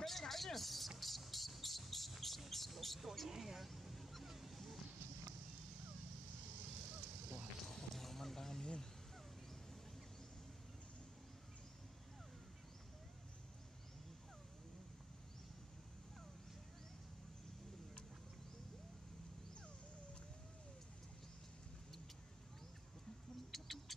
没干啥事儿我